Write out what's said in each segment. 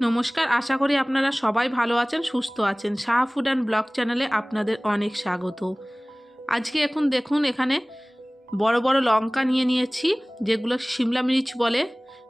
নমস্কার, আশা করি আপনারা সবাই ভালো আছেন, সুস্থ আছেন। শাহ ফুড অ্যান্ড ব্লগ চ্যানেলে আপনাদের অনেক স্বাগত। আজকে এখন দেখুন, এখানে বড় বড় লঙ্কা নিয়ে নিয়েছি, যেগুলো সিমলা মির্চ বলে।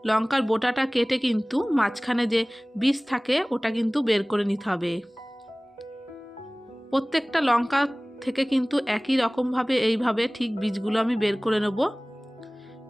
লঙ্কার বোটাটা কেটে কিন্তু মাঝখানে যে বীজ থাকে, ওটা কিন্তু বের করে নিতে হবে। প্রত্যেকটা লঙ্কা থেকে কিন্তু একই রকমভাবে, এইভাবে ঠিক বীজগুলো আমি বের করে নেব।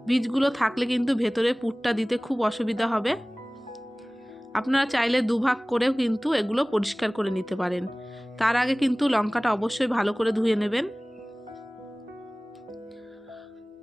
বীজগুলো থাকলে কিন্তু ভেতরে পুরটা দিতে খুব অসুবিধা হবে। আপনারা চাইলে দুভাগ করেও কিন্তু এগুলো পরিষ্কার করে নিতে পারেন। তার আগে কিন্তু লঙ্কাটা অবশ্যই ভালো করে ধুয়ে নেবেন।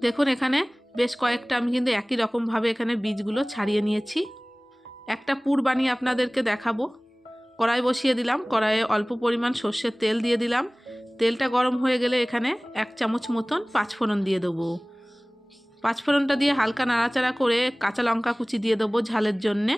দেখুন এখানে বেশ কয়েকটা আমি কিন্তু একই রকমভাবে এখানে বীজগুলো ছাড়িয়ে নিয়েছি। একটা পুর বানিয়ে আপনাদেরকে দেখাবো। কড়াই বসিয়ে দিলাম, কড়াইয়ে অল্প পরিমাণ সর্ষের তেল দিয়ে দিলাম। তেলটা গরম হয়ে গেলে এখানে এক চামচ মতন পাঁচফোড়ন দিয়ে দেবো। পাঁচফোড়নটা দিয়ে হালকা নাড়াচাড়া করে কাঁচা লঙ্কা কুচি দিয়ে দেবো ঝালের জন্যে।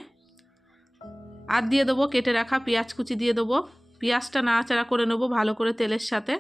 আর দিয়ে দেবো কেটে রাখা পেঁয়াজ কুচি দিয়ে দেবো। পেঁয়াজটা নাড়াচাড়া করে নেব ভালো করে তেলের সাথে।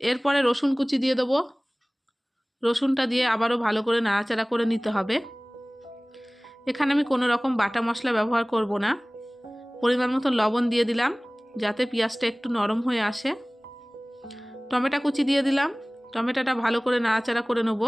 এরপরে রসুন কুচি দিয়ে দেবো। রসুনটা দিয়ে আবারও ভালো করে নাড়াচাড়া করে নিতে হবে। এখানে আমি কোনো রকম বাটা মশলা ব্যবহার করব না। পরিমাণ মতো লবণ দিয়ে দিলাম, যাতে পেঁয়াজটা একটু নরম হয়ে আসে। টমেটো কুচি দিয়ে দিলাম। টমেটোটা ভালো করে নাড়াচাড়া করে নেব।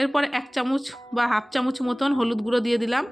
এরপরে এক চামচ বা হাফ চামচ মতন হলুদ গুঁড়ো দিয়ে দিলাম।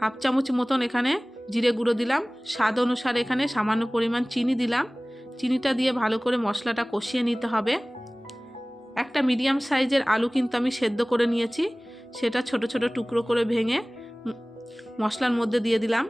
হাফ চামচ মতন এখানে জিরে গুঁড়ো দিলাম। স্বাদ অনুসারে এখানে সামান্য পরিমাণ চিনি দিলাম। চিনিটা দিয়ে ভালো করে মশলাটা কষিয়ে নিতে হবে। একটা মিডিয়াম সাইজের আলু কিন্তু আমি সেদ্ধ করে নিয়েছি। সেটা ছোট ছোট টুকরো করে ভেঙে মশলার মধ্যে দিয়ে দিলাম।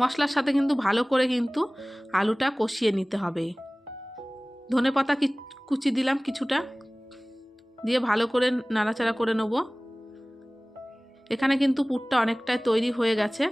মশলার সাথে কিন্তু ভালো করে কিন্তু আলুটা কষিয়ে নিতে হবে। ধনে পাতা কুচি দিলাম কিছুটা। দিয়ে ভালো করে নাড়াচাড়া করে নেব। এখানে কিন্তু পুরটা অনেকটাই তৈরি হয়ে গেছে।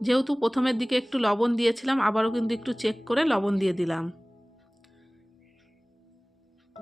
যেহেতু প্রথমের দিকে একটু লবণ দিয়েছিলাম, আবারও কিন্তু একটু চেক করে লবণ দিয়ে দিলাম।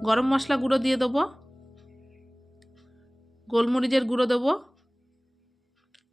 গরম মশলা গুঁড়ো দিয়ে দেবো। গোলমরিচের গুঁড়ো দেবো।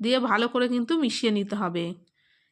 দিয়ে ভালো করে কিন্তু মিশিয়ে নিতে হবে।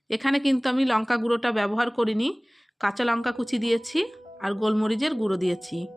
এখানে কিন্তু আমি লঙ্কা গুঁড়োটা ব্যবহার করিনি। কাঁচা লঙ্কা কুচি দিয়েছি আর গোলমরিচের গুঁড়ো দিয়েছি।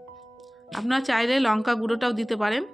আপনারা চাইলে লঙ্কা গুঁড়োটাও দিতে পারেন।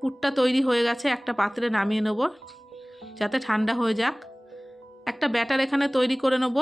পুরটা তৈরি হয়ে গেছে, একটা পাত্রে নামিয়ে নেব, যাতে ঠান্ডা হয়ে যাক। একটা ব্যাটার এখানে তৈরি করে নেব,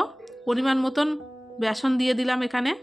পরিমাণ মতন বেসন দিয়ে দিলাম এখানে।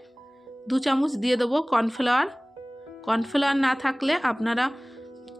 দু চামচ দিয়ে দেবো কর্নফ্লাওয়ার। কর্নফ্লাওয়ার না থাকলে আপনারা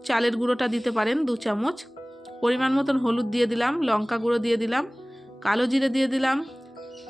চালের গুঁড়োটা দিতে পারেন দু চামচ। পরিমাণ মতন হলুদ দিয়ে দিলাম, লঙ্কা গুঁড়ো দিয়ে দিলাম, কালো জিরে দিয়ে দিলাম,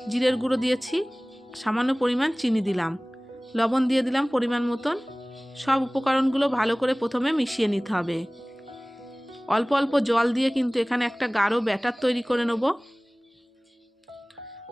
জিরের গুঁড়ো দিয়েছি, সামান্য পরিমাণ চিনি দিলাম। লবণ দিয়ে দিলাম পরিমাণ মতন। সব উপকরণগুলো ভালো করে প্রথমে মিশিয়ে নিতে হবে। অল্প অল্প জল দিয়ে কিন্তু এখানে একটা গাঢ় ব্যাটার তৈরি করে নেব।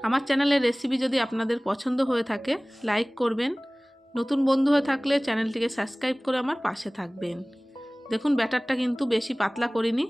আমার চ্যানেলের রেসিপি যদি আপনাদের পছন্দ হয়ে থাকে, লাইক করবেন। নতুন বন্ধু হয়ে থাকলে চ্যানেলটিকে সাবস্ক্রাইব করে আমার পাশে থাকবেন। দেখুন, ব্যাটারটা কিন্তু বেশি পাতলা করিনি,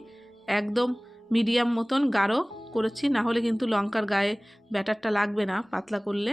একদম মিডিয়াম মতন গাঢ় করেছি, না হলে কিন্তু লঙ্কার গায়ে ব্যাটারটা লাগবে না পাতলা করলে।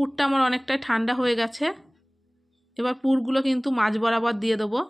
পুরটা আমার অনেকটাই ঠান্ডা হয়ে গেছে। এবার পুরগুলো কিন্তু মাছ বরাবর দিয়ে দেবো।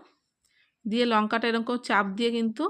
দিয়ে লঙ্কাটা এরকম চাপ দিয়ে কিন্তু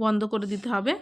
বন্ধ করে দিতে হবে।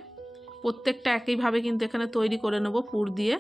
প্রত্যেকটা একইভাবে কিন্তু এখানে তৈরি করে নেব পুর দিয়ে।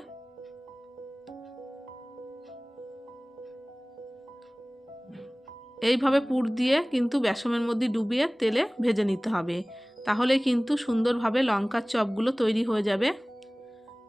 এইভাবে পুর দিয়ে কিন্তু বেসমের মধ্যে ডুবিয়ে তেলে ভেজে নিতে হবে। তাহলে কিন্তু সুন্দরভাবে লঙ্কার চপগুলো তৈরি হয়ে যাবে।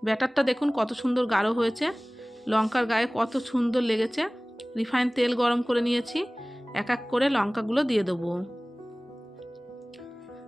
ব্যাটারটা দেখুন কত সুন্দর গাঢ় হয়েছে। লঙ্কার গায়ে কত সুন্দর লেগেছে। রিফাইন তেল গরম করে নিয়েছি। এক এক করে লঙ্কাগুলো দিয়ে দেবো।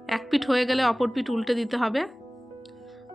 এক পিঠ হয়ে গেলে অপর পিঠ উল্টে দিতে হবে।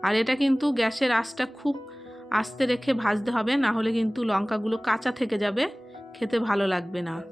আর এটা কিন্তু গ্যাসের আঁচটা খুব আস্তে রেখে ভাজতে হবে, না হলে কিন্তু লঙ্কাগুলো কাঁচা থেকে যাবে। খেতে ভালো লাগবে না।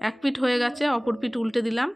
এক পিঠ হয়ে গেছে, অপর পিঠ উল্টে দিলাম।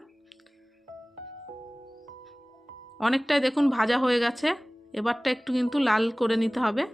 অনেকটাই দেখুন ভাজা হয়ে গেছে। এবারটা একটু কিন্তু লাল করে নিতে হবে।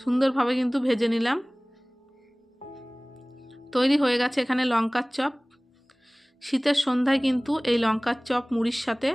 সুন্দরভাবে কিন্তু ভেজে নিলাম। তৈরি হয়ে গেছে এখানে লঙ্কার চপ। শীতের সন্ধ্যায় কিন্তু এই লঙ্কার চপ মুড়ির সাথে,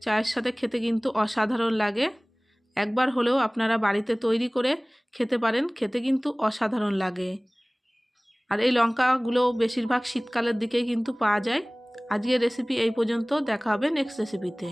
চায়ের সাথে খেতে কিন্তু অসাধারণ লাগে। একবার হলেও আপনারা বাড়িতে তৈরি করে খেতে পারেন, খেতে কিন্তু অসাধারণ লাগে। আর এই লঙ্কাগুলো বেশিরভাগ শীতকালের দিকেই কিন্তু পাওয়া যায়। আজকের রেসিপি এই পর্যন্ত, দেখা হবে নেক্সট রেসিপিতে